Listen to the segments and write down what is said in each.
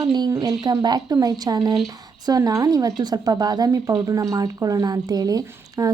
Morning welcome back to my channel so ನಾನಿವತ್ತು ಸ್ವಲ್ಪ ಬಾದಾಮಿ ಪೌಡ್ರನ್ನ ಮಾಡ್ಕೊಳ್ಳೋಣ ಅಂಥೇಳಿ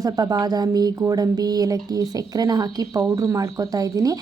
ಸ್ವಲ್ಪ ಬಾದಾಮಿ, ಗೋಡಂಬಿ, ಏಲಕ್ಕಿ, ಸಕ್ಕರೆನ ಹಾಕಿ ಪೌಡ್ರು ಮಾಡ್ಕೋತಾ ಇದ್ದೀನಿ.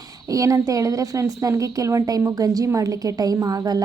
ಏನಂತ ಹೇಳಿದ್ರೆ ಫ್ರೆಂಡ್ಸ್, ನನಗೆ ಕೆಲವೊಂದು ಟೈಮು ಗಂಜಿ ಮಾಡಲಿಕ್ಕೆ ಟೈಮ್ ಆಗಲ್ಲ.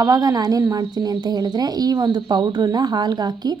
ಆವಾಗ ನಾನೇನು ಮಾಡ್ತೀನಿ ಅಂತ ಹೇಳಿದ್ರೆ ಈ ಒಂದು ಪೌಡ್ರನ್ನ ಹಾಲ್ಗೆ ಹಾಕಿ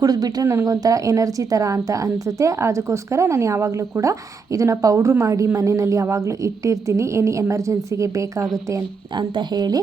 ಕುಡಿದ್ಬಿಟ್ರೆ ನನಗೊಂಥರ ಎನರ್ಜಿ ಥರ ಅಂತ ಅನಿಸುತ್ತೆ. ಅದಕ್ಕೋಸ್ಕರ ನಾನು ಯಾವಾಗಲೂ ಕೂಡ ಇದನ್ನು ಪೌಡ್ರು ಮಾಡಿ ಮನೆಯಲ್ಲಿ ಯಾವಾಗಲೂ ಇಟ್ಟಿರ್ತೀನಿ. ಏನು ಎಮರ್ಜೆನ್ಸಿಗೆ ಬೇಕಾಗುತ್ತೆ ಅಂತ ಹೇಳಿ.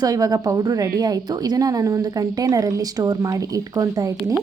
ಸೊ ಇವಾಗ ಪೌಡ್ರು ರೆಡಿ ಆಯಿತು. ಇದನ್ನು ನಾನು ಒಂದು ಕಂಟೈನರಲ್ಲಿ ಸ್ಟೋರ್ ಮಾಡಿ ಇಟ್ಕೊತಾ ಇದ್ದೀನಿ.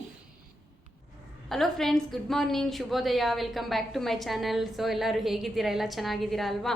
ಹಲೋ ಫ್ರೆಂಡ್ಸ್ ಗುಡ್ ಮಾರ್ನಿಂಗ್ ಶುಭೋದಯ welcome back to my channel so ಎಲ್ಲರೂ ಹೇಗಿದ್ದೀರಾ? ಎಲ್ಲ ಚೆನ್ನಾಗಿದ್ದೀರಾ ಅಲ್ವಾ?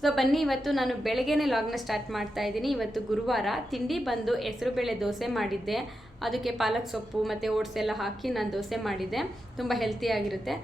ಸೊ ಬನ್ನಿ, ಇವತ್ತು ನಾನು ಬೆಳಗ್ಗೆನೇ ಲಾಗ್ನ ಸ್ಟಾರ್ಟ್ ಮಾಡ್ತಾ ಇದ್ದೀನಿ. ಇವತ್ತು ಗುರುವಾರ ತಿಂಡಿ ಬಂದು ಹೆಸರುಬೇಳೆ ದೋಸೆ ಮಾಡಿದ್ದೆ. ಅದಕ್ಕೆ ಪಾಲಕ್ ಸೊಪ್ಪು ಮತ್ತು ಓಟ್ಸ್ ಎಲ್ಲ ಹಾಕಿ ನಾನು ದೋಸೆ ಮಾಡಿದ್ದೆ. ತುಂಬ ಹೆಲ್ತಿಯಾಗಿರುತ್ತೆ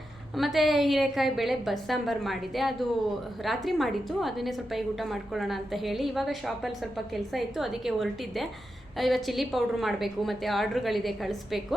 ಮತ್ತು ಹೀರೆಕಾಯಿ ಬೇಳೆ ಬಸ್ಸಾಂಬಾರು ಮಾಡಿದ್ದೆ. ಅದು ರಾತ್ರಿ ಮಾಡಿದ್ದು. ಅದನ್ನೇ ಸ್ವಲ್ಪ ಈಗ ಊಟ ಮಾಡ್ಕೊಳ್ಳೋಣ ಅಂತ ಹೇಳಿ. ಇವಾಗ ಶಾಪಲ್ಲಿ ಸ್ವಲ್ಪ ಕೆಲಸ ಇತ್ತು. ಅದಕ್ಕೆ ಹೊರಟಿದ್ದೆ. ಇವತ್ತು ಚಿಲ್ಲಿ ಪೌಡ್ರ್ ಮಾಡಬೇಕು, ಮತ್ತು ಆರ್ಡ್ರುಗಳಿದೆ ಕಳಿಸ್ಬೇಕು.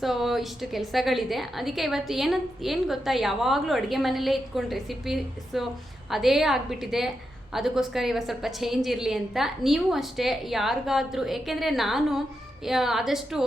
ಸೊ ಇಷ್ಟು ಕೆಲಸಗಳಿದೆ. ಅದಕ್ಕೆ ಇವತ್ತು ಏನು ಏನು ಗೊತ್ತಾ? ಯಾವಾಗಲೂ ಅಡುಗೆ ಮನೆಯಲ್ಲೇ ಇಟ್ಕೊಂಡು ರೆಸಿಪಿ ಸೊ ಅದೇ ಆಗಿಬಿಟ್ಟಿದೆ. ಅದಕ್ಕೋಸ್ಕರ ಇವತ್ತು ಸ್ವಲ್ಪ ಚೇಂಜ್ ಇರಲಿ ಅಂತ. ನೀವು ಅಷ್ಟೇ, ಯಾರಿಗಾದರೂ, ಏಕೆಂದರೆ ನಾನು ಆದಷ್ಟು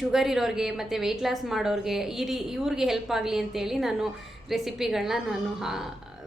ಶುಗರ್ ಇರೋರಿಗೆ, ಮತ್ತು ವೆಯ್ಟ್ ಲಾಸ್ ಮಾಡೋರಿಗೆ, ಈ ರೀ, ಇವ್ರಿಗೆ ಹೆಲ್ಪ್ ಆಗಲಿ ಅಂತೇಳಿ ನಾನು ರೆಸಿಪಿಗಳನ್ನ ನಾನು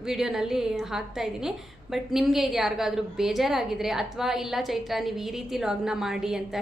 ವಿಡಿಯೋನಲ್ಲಿ ಹಾಕ್ತಾ ಇದ್ದೀನಿ. ಬಟ್ ನಿಮಗೆ ಇದು ಯಾರಿಗಾದರೂ ಬೇಜಾರಾಗಿದ್ದರೆ ಅಥವಾ ಇಲ್ಲ ಚೈತ್ರ, ನೀವು ಈ ರೀತಿ ಲಾಗ್ನ ಮಾಡಿ ಅಂತ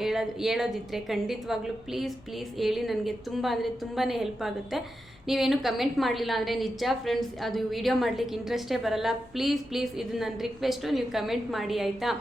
ಹೇಳೋದು ಹೇಳೋದಿದ್ರೆ ಖಂಡಿತವಾಗ್ಲೂ ಪ್ಲೀಸ್ ಪ್ಲೀಸ್ ಹೇಳಿ. ನನಗೆ ತುಂಬ ಅಂದರೆ ತುಂಬಾ ಹೆಲ್ಪ್ ಆಗುತ್ತೆ. ನೀವೇನು ಕಮೆಂಟ್ ಮಾಡಲಿಲ್ಲ ಅಂದರೆ ನಿಜ ಫ್ರೆಂಡ್ಸ್ ಅದು ವಿಡಿಯೋ ಮಾಡಲಿಕ್ಕೆ ಇಂಟ್ರೆಸ್ಟೇ ಬರಲ್ಲ. ಪ್ಲೀಸ್ ಪ್ಲೀಸ್ ಇದು ನನ್ನ ರಿಕ್ವೆಸ್ಟು ನೀವು ಕಮೆಂಟ್ ಮಾಡಿ, ಆಯಿತಾ?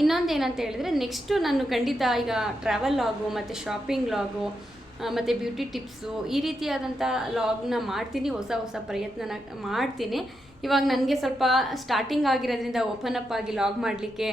ಇನ್ನೊಂದು ಏನಂತ ಹೇಳಿದ್ರೆ ನೆಕ್ಸ್ಟು ನಾನು ಖಂಡಿತ ಈಗ ಟ್ರಾವೆಲ್ ಲಾಗು ಮತ್ತು ಶಾಪಿಂಗ್ ಲಾಗು ಮತ್ತು ಬ್ಯೂಟಿ ಟಿಪ್ಸು, ಈ ರೀತಿಯಾದಂಥ ಲಾಗ್ನ ಮಾಡ್ತೀನಿ, ಹೊಸ ಹೊಸ ಪ್ರಯತ್ನನ ಮಾಡ್ತೀನಿ. ಇವಾಗ ನನಗೆ ಸ್ವಲ್ಪ ಸ್ಟಾರ್ಟಿಂಗ್ ಆಗಿರೋದ್ರಿಂದ ಓಪನ್ ಅಪ್ ಆಗಿ ಲಾಗ್ ಮಾಡಲಿಕ್ಕೆ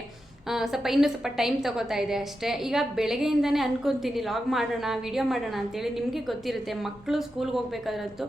ಸ್ವಲ್ಪ ಇನ್ನೂ ಸ್ವಲ್ಪ ಟೈಮ್ ತಗೋತಾ ಇದೆ ಅಷ್ಟೇ. ಈಗ ಬೆಳಗ್ಗೆಯಿಂದನೇ ಅನ್ಕೊತೀನಿ ಲಾಗ್ ಮಾಡೋಣ ವಿಡಿಯೋ ಮಾಡೋಣ ಅಂತೇಳಿ. ನಿಮಗೆ ಗೊತ್ತಿರುತ್ತೆ ಮಕ್ಕಳು ಸ್ಕೂಲ್ಗೆ ಹೋಗ್ಬೇಕಾದ್ರಂತೂ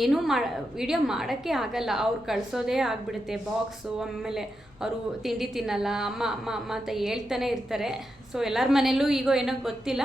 ಏನೂ ಮಾಡ ವಿಡಿಯೋ ಮಾಡೋಕ್ಕೆ ಆಗಲ್ಲ. ಅವ್ರು ಕಳಿಸೋದೇ ಆಗಿಬಿಡುತ್ತೆ ಬಾಕ್ಸು ಆಮೇಲೆ ಅವರು ತಿಂಡಿ ತಿನ್ನಲ್ಲ, ಅಮ್ಮ ಅಮ್ಮ ಅಮ್ಮ ಅಂತ ಹೇಳ್ತಾನೆ ಇರ್ತಾರೆ. ಸೊ ಎಲ್ಲರ ಮನೇಲೂ ಈಗ ಏನೋ ಗೊತ್ತಿಲ್ಲ.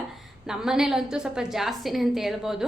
ನಮ್ಮ ಮನೇಲಂತೂ ಸ್ವಲ್ಪ ಜಾಸ್ತಿನೇ ಅಂತ ಹೇಳ್ಬೋದು.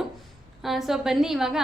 ಸೊ ಬನ್ನಿ ಇವಾಗ.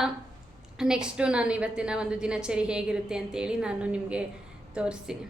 ನೆಕ್ಸ್ಟು ನಾನು ಇವತ್ತಿನ ಒಂದು ದಿನಚರಿ ಹೇಗಿರುತ್ತೆ ಅಂತೇಳಿ ನಾನು ನಿಮಗೆ ತೋರಿಸ್ತೀನಿ.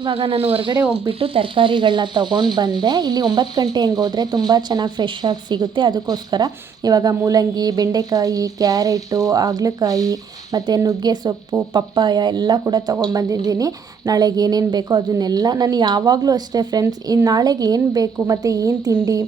ಇವಾಗ ನಾನು ಹೊರಗಡೆ ಹೋಗ್ಬಿಟ್ಟು ತರಕಾರಿಗಳನ್ನ ತೊಗೊಂಡು ಬಂದೆ. ಇಲ್ಲಿ ಒಂಬತ್ತು ಗಂಟೆ ಹೆಂಗೆ ಹೋದರೆ ತುಂಬ ಚೆನ್ನಾಗಿ ಫ್ರೆಶ್ ಆಗಿ ಸಿಗುತ್ತೆ. ಅದಕ್ಕೋಸ್ಕರ ಇವಾಗ ಮೂಲಂಗಿ, ಬೆಂಡೆಕಾಯಿ, ಕ್ಯಾರೆಟು ಹಾಗಲಕಾಯಿ ಮತ್ತು ನುಗ್ಗೆ ಸೊಪ್ಪು, ಪಪ್ಪಾಯ ಎಲ್ಲ ಕೂಡ ತೊಗೊಂಡ್ಬಂದಿದ್ದೀನಿ ನಾಳೆಗೆ ಏನೇನು ಬೇಕೋ ಅದನ್ನೆಲ್ಲ. ನಾನು ಯಾವಾಗಲೂ ಅಷ್ಟೇ ಫ್ರೆಂಡ್ಸ್ ಇನ್ನು ನಾಳೆಗೆ ಏನು ಬೇಕು, ಮತ್ತು ಏನು ತಿಂಡಿ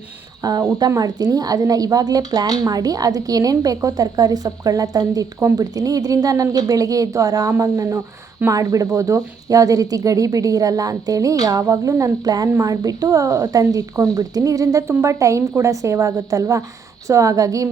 ಊಟ ಮಾಡ್ತೀನಿ. ಅದನ್ನು ಇವಾಗಲೇ ಪ್ಲ್ಯಾನ್ ಮಾಡಿ ಅದಕ್ಕೆ ಏನೇನು ಬೇಕೋ ತರಕಾರಿ ಸೊಪ್ಪುಗಳನ್ನ ತಂದು ಇಟ್ಕೊಂಡ್ಬಿಡ್ತೀನಿ. ಇದರಿಂದ ನನಗೆ ಬೆಳಗ್ಗೆ ಎದ್ದು ಆರಾಮಾಗಿ ನಾನು ಮಾಡಿಬಿಡ್ಬೋದು. ಯಾವುದೇ ರೀತಿ ಗಡಿ ಬಿಡಿ ಇರಲ್ಲ ಅಂಥೇಳಿ ಯಾವಾಗಲೂ ನಾನು ಪ್ಲ್ಯಾನ್ ಮಾಡಿಬಿಟ್ಟು ತಂದು ಇಟ್ಕೊಂಡ್ಬಿಡ್ತೀನಿ. ಇದರಿಂದ ತುಂಬ ಟೈಮ್ ಕೂಡ ಸೇವ್ ಆಗುತ್ತಲ್ವ? ಸೊ ಹಾಗಾಗಿ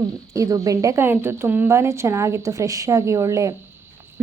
ಇದು ಬೆಂಡೆಕಾಯಿ ಅಂತೂ ತುಂಬಾ ಚೆನ್ನಾಗಿತ್ತು. ಫ್ರೆಶ್ ಆಗಿ ಒಳ್ಳೆ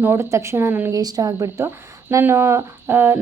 ನೋಡಿದ ತಕ್ಷಣ ನನಗೆ ಇಷ್ಟ ಆಗಿಬಿಡ್ತು. ನಾನು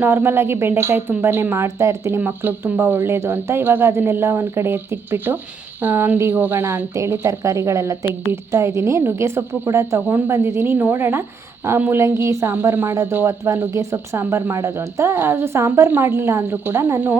ನಾರ್ಮಲಾಗಿ ಬೆಂಡೆಕಾಯಿ ತುಂಬಾ ಮಾಡ್ತಾ ಇರ್ತೀನಿ, ಮಕ್ಳಿಗೆ ತುಂಬ ಒಳ್ಳೆಯದು ಅಂತ. ಇವಾಗ ಅದನ್ನೆಲ್ಲ ಒಂದು ಕಡೆ ಎತ್ತಿಟ್ಬಿಟ್ಟು ಅಂಗಡಿಗೆ ಹೋಗೋಣ ಅಂತೇಳಿ ತರಕಾರಿಗಳೆಲ್ಲ ತೆಗೆದಿಡ್ತಾ ಇದ್ದೀನಿ. ನುಗ್ಗೆ ಸೊಪ್ಪು ಕೂಡ ತೊಗೊಂಡು ಬಂದಿದ್ದೀನಿ. ನೋಡೋಣ ಮೂಲಂಗಿ ಸಾಂಬಾರು ಮಾಡೋದು ಅಥವಾ ನುಗ್ಗೆ ಸೊಪ್ಪು ಸಾಂಬಾರು ಮಾಡೋದು ಅಂತ. ಅದು ಸಾಂಬಾರು ಮಾಡಲಿಲ್ಲ ಅಂದರೂ ಕೂಡ ನಾನು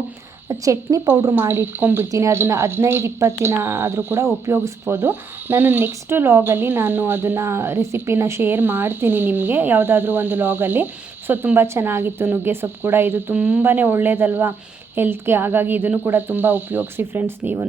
ಚಟ್ನಿ ಪೌಡ್ರ್ ಮಾಡಿ ಇಟ್ಕೊಂಡ್ಬಿಡ್ತೀನಿ. ಅದನ್ನು ಹದಿನೈದು, ಇಪ್ಪತ್ತು ದಿನ ಆದರೂ ಕೂಡ ಉಪಯೋಗಿಸ್ಬೋದು. ನಾನು ನೆಕ್ಸ್ಟ್ ಲಾಗಲ್ಲಿ ನಾನು ಅದನ್ನು ರೆಸಿಪಿನ ಶೇರ್ ಮಾಡ್ತೀನಿ ನಿಮಗೆ. ಯಾವುದಾದ್ರೂ ಒಂದು ಲಾಗಲ್ಲಿ ಸೊ ತುಂಬ ಚೆನ್ನಾಗಿತ್ತು. ನುಗ್ಗೆ ಸೊಪ್ಪು ಕೂಡ. ಇದು ತುಂಬಾ ಒಳ್ಳೆಯದಲ್ವಾ ಹೆಲ್ತ್ಗೆ ಹಾಗಾಗಿ ಇದನ್ನು ಕೂಡ ತುಂಬ ಉಪಯೋಗಿಸಿ ಫ್ರೆಂಡ್ಸ್ ನೀವು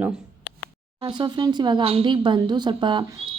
ಸೊ ಫ್ರೆಂಡ್ಸ್ ಇವಾಗ ಅಂಗಡಿಗೆ ಬಂದು ಸ್ವಲ್ಪ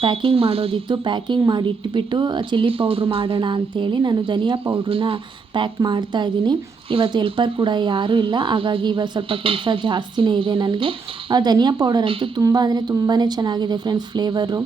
ಪ್ಯಾಕಿಂಗ್ ಮಾಡೋದಿತ್ತು. ಪ್ಯಾಕಿಂಗ್ ಮಾಡಿ ಇಟ್ಬಿಟ್ಟು ಚಿಲ್ಲಿ ಪೌಡ್ರ್ ಮಾಡೋಣ ಅಂಥೇಳಿ ನಾನು ಧನಿಯಾ ಪೌಡ್ರನ್ನ ಪ್ಯಾಕ್ ಮಾಡ್ತಾ ಇದ್ದೀನಿ. ಇವತ್ತು ಎಲ್ಪರ್ ಕೂಡ ಯಾರೂ ಇಲ್ಲ. ಹಾಗಾಗಿ ಇವತ್ತು ಸ್ವಲ್ಪ ಕೆಲಸ ಜಾಸ್ತಿನೇ ಇದೆ ನನಗೆ. ಆ ಧನಿಯಾ ಪೌಡರ್ ಅಂತೂ ತುಂಬ ಅಂದರೆ ತುಂಬಾ ಚೆನ್ನಾಗಿದೆ ಫ್ರೆಂಡ್ಸ್ ಫ್ಲೇವರು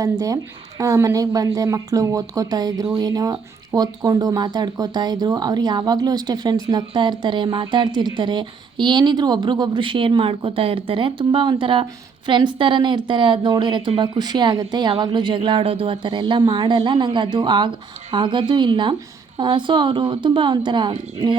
ಬಂದೆ. ಮನೆಗೆ ಬಂದೆ. ಮಕ್ಕಳು ಓದ್ಕೋತಾ ಇದ್ದರು ಏನೋ ಓದ್ಕೊಂಡು ಮಾತಾಡ್ಕೋತಾ ಇದ್ದರು ಅವ್ರು ಯಾವಾಗಲೂ ಅಷ್ಟೇ ಫ್ರೆಂಡ್ಸ್ ನಗ್ತಾ ಇರ್ತಾರೆ, ಮಾತಾಡ್ತಿರ್ತಾರೆ. ಏನಿದ್ರು ಒಬ್ರಿಗೊಬ್ರು ಶೇರ್ ಮಾಡ್ಕೋತಾ ಇರ್ತಾರೆ. ತುಂಬ ಒಂಥರ ಫ್ರೆಂಡ್ಸ್ ಥರನೇ ಇರ್ತಾರೆ. ಅದು ನೋಡಿದ್ರೆ ತುಂಬ ಖುಷಿ ಆಗುತ್ತೆ. ಯಾವಾಗಲೂ ಜಗಳ ಆಡೋದು ಆ ಥರ ಎಲ್ಲ ಮಾಡಲ್ಲ. ನಂಗೆ ಅದು ಆಗ, ಆಗೋದು ಇಲ್ಲ. ಸೊ ಅವರು ತುಂಬ ಒಂಥರ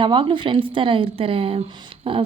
ಯಾವಾಗಲೂ ಫ್ರೆಂಡ್ಸ್ ಥರ ಇರ್ತಾರೆ.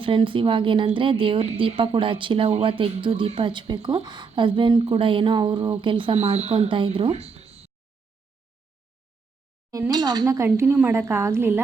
ಫ್ರೆಂಡ್ಸ್ ಇವಾಗ ಏನಂದರೆ ದೇವ್ರ ದೀಪ ಕೂಡ ಹಚ್ಚಿಲ್ಲ, ಹೂವು ತೆಗೆದು ದೀಪ ಹಚ್ಚಬೇಕು ಹಸ್ಬೆಂಡ್ ಕೂಡ ಏನೋ ಅವರು ಕೆಲಸ ಮಾಡ್ಕೊತಾ ಇದ್ರು. ನಿನ್ನೆ ಲಾಗ್ನ ಕಂಟಿನ್ಯೂ ಮಾಡೋಕ್ಕಾಗಲಿಲ್ಲ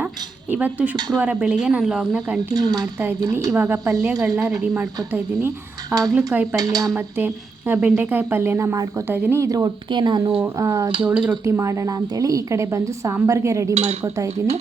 ಇವತ್ತು ಶುಕ್ರವಾರ ಬೆಳಿಗ್ಗೆ ನಾನು ಲಾಗ್ನ ಕಂಟಿನ್ಯೂ ಮಾಡ್ತಾ ಇದ್ದೀನಿ. ಇವಾಗ ಪಲ್ಯಗಳನ್ನ ರೆಡಿ ಮಾಡ್ಕೋತಾ ಇದ್ದೀನಿ. ಹಾಗಲಕಾಯಿ ಪಲ್ಯ ಮತ್ತು ಬೆಂಡೆಕಾಯಿ ಪಲ್ಯನ ಮಾಡ್ಕೋತಾ ಇದ್ದೀನಿ. ಇದ್ರ ಒಟ್ಟಿಗೆ ನಾನು ಜೋಳದ ರೊಟ್ಟಿ ಮಾಡೋಣ ಅಂತೇಳಿ ಈ ಕಡೆ ಬಂದು ಸಾಂಬಾರಿಗೆ ರೆಡಿ ಮಾಡ್ಕೋತಾ ಇದ್ದೀನಿ.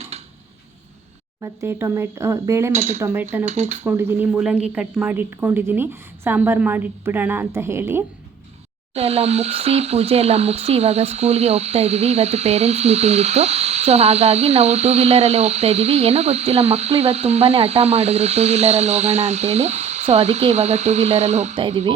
ಮತ್ತು ಟೊಮೆಟೊ ಬೇಳೆ ಮತ್ತು ಟೊಮೆಟೊನ ಕೂಗಿಸ್ಕೊಂಡಿದ್ದೀನಿ ಮೂಲಂಗಿ ಕಟ್ ಮಾಡಿ ಇಟ್ಕೊಂಡಿದ್ದೀನಿ ಸಾಂಬಾರು ಮಾಡಿಟ್ಬಿಡೋಣ ಅಂತ ಹೇಳಿ. ಎಲ್ಲ ಮುಗಿಸಿ, ಪೂಜೆ ಎಲ್ಲ ಮುಗಿಸಿ ಇವಾಗ ಸ್ಕೂಲ್ಗೆ ಹೋಗ್ತಾ ಇದ್ದೀವಿ ಇವತ್ತು ಪೇರೆಂಟ್ಸ್ ಮೀಟಿಂಗ್ ಇತ್ತು. ಸೊ ಹಾಗಾಗಿ ನಾವು ಟೂ ವೀಲರಲ್ಲೇ ಹೋಗ್ತಾ ಇದ್ದೀವಿ ಏನೋ ಗೊತ್ತಿಲ್ಲ ಮಕ್ಕಳು ಇವತ್ತು ತುಂಬಾ ಹಠ ಮಾಡಿದ್ರು ಟೂ ವೀಲರಲ್ಲಿ ಹೋಗೋಣ ಅಂತೇಳಿ. ಸೊ ಅದಕ್ಕೆ ಇವಾಗ ಟೂ ವೀಲರಲ್ಲಿ ಹೋಗ್ತಾ ಇದ್ದೀವಿ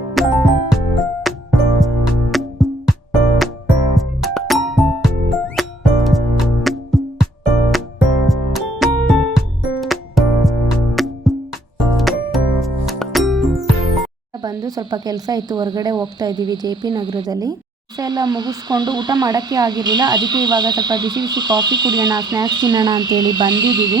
ಬಂದು ಸ್ವಲ್ಪ ಕೆಲಸ ಇತ್ತು. ಹೊರಗಡೆ ಹೋಗ್ತಾ ಇದ್ದೀವಿ ಜೆ ಪಿ ನಗರದಲ್ಲಿ. ಕೆಲಸ ಎಲ್ಲ ಮುಗಿಸ್ಕೊಂಡು ಊಟ ಮಾಡೋಕ್ಕೆ ಆಗಿರಲಿಲ್ಲ. ಅದಕ್ಕೆ ಇವಾಗ ಸ್ವಲ್ಪ ಬಿಸಿ ಬಿಸಿ ಕಾಫಿ ಕುಡಿಯೋಣ, ಸ್ನ್ಯಾಕ್ಸ್ ತಿನ್ನೋಣ ಅಂತೇಳಿ ಬಂದಿದ್ದೀವಿ.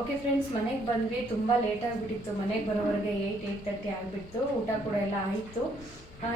ಓಕೆ ಫ್ರೆಂಡ್ಸ್ ಮನೆಗೆ ಬಂದ್ವಿ. ತುಂಬ ಲೇಟ್ ಆಗಿಬಿಟ್ಟಿತ್ತು. ಮನೆಗೆ ಬರೋವರೆಗೆ ಏಯ್ಟ್ ಏಯ್ಟ್ ತರ್ಟಿ ಆಗಿಬಿಡ್ತು. ಊಟ ಕೂಡ ಎಲ್ಲ ಆಯಿತು.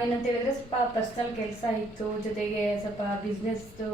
ಏನಂತ ಹೇಳಿದ್ರೆ ಸ್ವಲ್ಪ ಪರ್ಸ್ನಲ್ ಕೆಲಸ ಇತ್ತು. ಜೊತೆಗೆ ಸ್ವಲ್ಪ ಬಿಸ್ನೆಸ್ದು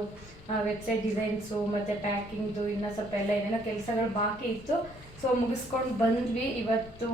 ವೆಬ್ಸೈಟ್ ಡಿಸೈನ್ಸು ಮತ್ತು ಪ್ಯಾಕಿಂಗ್ದು ಇನ್ನೂ ಸ್ವಲ್ಪ ಎಲ್ಲ ಏನೇನೋ ಕೆಲಸಗಳು ಬಾಕಿ ಇತ್ತು. ಸೊ ಮುಗಿಸ್ಕೊಂಡು ಬಂದ್ವಿ. ಇವತ್ತು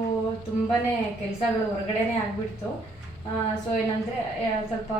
ತುಂಬಾ ಕೆಲಸಗಳು ಹೊರಗಡೆನೇ ಆಗಿಬಿಡ್ತು. ಸೊ ಏನಂದರೆ ಸ್ವಲ್ಪ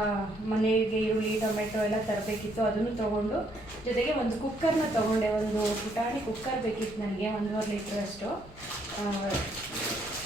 ಮನೆಗೆ ಈರುಳ್ಳಿ ಟೊಮೆಟೊ ಎಲ್ಲ ತರಬೇಕಿತ್ತು. ಅದನ್ನು ತೊಗೊಂಡು, ಜೊತೆಗೆ ಒಂದು ಕುಕ್ಕರ್ನ ತೊಗೊಂಡೆ. ಒಂದು ಪುಟಾಣಿ ಕುಕ್ಕರ್ ಬೇಕಿತ್ತು ನನಗೆ, ಒಂದೂವರೆ ಲೀಟ್ರ್ ಅಷ್ಟು.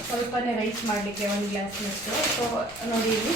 ಸ್ವಲ್ಪನೇ ರೈಸ್ ಮಾಡಲಿಕ್ಕೆ ಒಂದು ಗ್ಲಾಸ್ನಷ್ಟು. ಸೊ ನೋಡಿ ಇಲ್ಲಿ.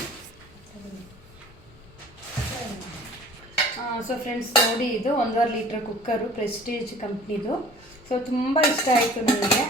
ಸೊ ಫ್ರೆಂಡ್ಸ್ ನೋಡಿ ಇದು ಒಂದೂವರೆ ಲೀಟ್ರ್ ಕುಕ್ಕರು ಪ್ರೆಸ್ಟೀಜ್ ಕಂಪ್ನಿದು ಸೊ ತುಂಬ ಇಷ್ಟ ಆಯಿತು ನನಗೆ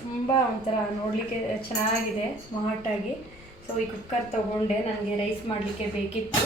ತುಂಬ ಒಂಥರ ನೋಡಲಿಕ್ಕೆ ಚೆನ್ನಾಗಿದೆ ಸ್ಮಾರ್ಟಾಗಿ ಸೊ ಈ ಕುಕ್ಕರ್ ತೊಗೊಂಡೆ. ನನಗೆ ರೈಸ್ ಮಾಡಲಿಕ್ಕೆ ಬೇಕಿತ್ತು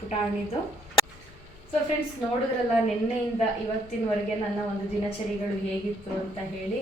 ಪುಟಾಣಿದು. ಸೊ ಫ್ರೆಂಡ್ಸ್ ನೋಡಿದ್ರಲ್ಲ, ನಿನ್ನೆಯಿಂದ ಇವತ್ತಿನವರೆಗೆ ನನ್ನ ಒಂದು ದಿನಚರಿಗಳು ಹೇಗಿತ್ತು ಅಂತ ಹೇಳಿ.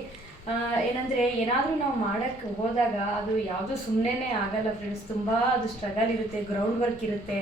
ಏನಂದರೆ, ಏನಂದ್ರೆ ನಾವು ಮಾಡೋಕ್ಕೆ ಹೋದಾಗ ಅದು ಯಾವುದು ಸುಮ್ಮನೆ ಆಗಲ್ಲ ಫ್ರೆಂಡ್ಸ್ ತುಂಬ ಅದು ಸ್ಟ್ರಗಲ್ ಇರುತ್ತೆ ಗ್ರೌಂಡ್ ವರ್ಕ್ ಇರುತ್ತೆ.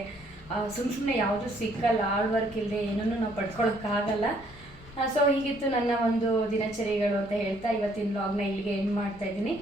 ಸುಮ್ಮ ಸುಮ್ಮನೆ ಯಾವುದು ಸಿಕ್ಕಲ್ಲ ಹಾರ್ಡ್ ವರ್ಕ್ ಇಲ್ಲದೆ ಏನನ್ನು ನಾವು ಪಡ್ಕೊಳಕ್ಕಾಗಲ್ಲ ಸೊ ಹೀಗಿತ್ತು ನನ್ನ ಒಂದು ದಿನಚರಿಗಳು ಅಂತ ಹೇಳ್ತಾ ಇವತ್ತಿನ ವ್ಲಾಗ್ನ ಇಲ್ಲಿಗೆ ಎಂಡ್ ಮಾಡ್ತಾ ಇದ್ದೀನಿ.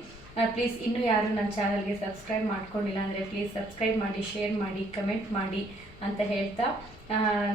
ಪ್ಲೀಸ್ ಇನ್ನೂ ಯಾರು ನನ್ನ ಚಾನಲ್ಗೆ ಸಬ್ಸ್ಕ್ರೈಬ್ ಮಾಡ್ಕೊಂಡಿಲ್ಲ ಅಂದರೆ ಪ್ಲೀಸ್ ಸಬ್ಸ್ಕ್ರೈಬ್ ಮಾಡಿ ಶೇರ್ ಮಾಡಿ ಕಮೆಂಟ್ ಮಾಡಿ ಅಂತ ಹೇಳ್ತಾ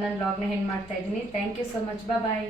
ನನ್ನ ವ್ಲಾಗ್ನ ಎಂಡ್ ಮಾಡ್ತಾ ಇದ್ದೀನಿ. Thank you so much bye